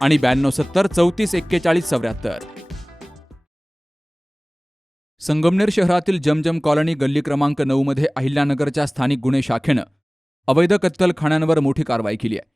आणि ब्याण्णव सत्तर चौतीस एक्केचाळीस चौऱ्याहत्तर. संगमनेर शहरातील जमजम कॉलनी गल्ली क्रमांक नऊ मध्ये अहिल्यानगरच्या स्थानिक गुन्हे शाखेनं अवैध कत्तलखान्यांवर मोठी कारवाई केली आहे.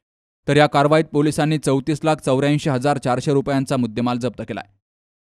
तर या कारवाईत पोलिसांनी चौतीस लाख चौऱ्याऐंशी हजार चारशे रुपयांचा मुद्देमाल जप्त केलाय.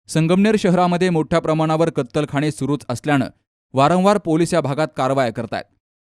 संगमनेर शहरामध्ये मोठ्या प्रमाणावर कत्तलखाने सुरूच असल्यानं वारंवार पोलीस या भागात कारवाया करतायत.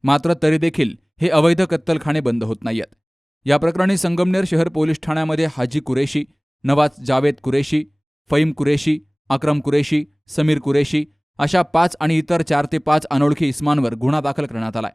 मात्र तरी देखील हे अवैध कत्तलखाने बंद होत नाहीयेत. या प्रकरणी संगमनेर शहर पोलीस ठाण्यामध्ये हाजी कुरेशी नवाज जावेद कुरेशी फईम कुरेशी अक्रम कुरेशी समीर कुरेशी अशा पाच आणि इतर चार ते पाच अनोळखी इस्मांवर गुन्हा दाखल करण्यात आलाय.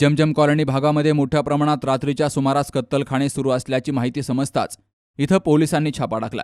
जमजम कॉलनी भागामध्ये मोठ्या प्रमाणात रात्रीच्या सुमारास कत्तलखाने सुरू असल्याची माहिती समजताच इथं पोलिसांनी छापा टाकला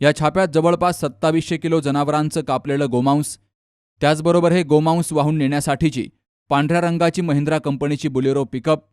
या छाप्यात जवळपास सत्तावीसशे किलो जनावरांचं कापलेलं गोमांस त्याचबरोबर हे गोमांस वाहून नेण्यासाठीची पांढऱ्या रंगाची महिंद्रा कंपनीची बुलेरो पिकअप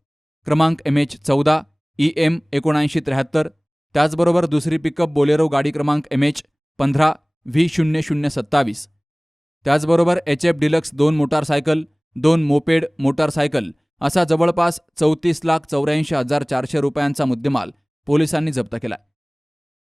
क्रमांक एम एच चौदा ई एम एकोणऐंशी त्र्याहत्तर त्याचबरोबर दुसरी पिकअप बोलेरो गाडी क्रमांक एम एच पंधरा व्ही शून्य शून्य सत्तावीस. त्याचबरोबर एच एफ डिलक्स दोन मोटारसायकल दोन मोपेड मोटारसायकल असा जवळपास चौतीस लाख चौऱ्याऐंशी हजार चारशे रुपयांचा मुद्देमाल पोलिसांनी जप्त केला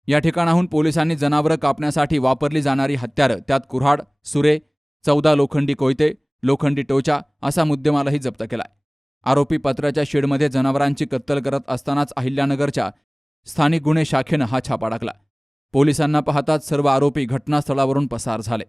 या ठिकाणाहून पोलिसांनी जनावरं कापण्यासाठी वापरली जाणारी हत्यारं त्यात कुऱ्हाड सुरे चौदा लोखंडी कोयते लोखंडी टोचा असा मुद्देमालही जप्त केलाय. आरोपी पत्राच्या शेडमध्ये जनावरांची कत्तल करत असतानाच अहिल्यानगरच्या स्थानिक गुन्हे शाखेनं हा छापा टाकला. पोलिसांना पाहताच सर्व आरोपी घटनास्थळावरून पसार झाले.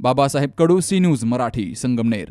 Babasaheb Kadu C news Marathi Sangamner.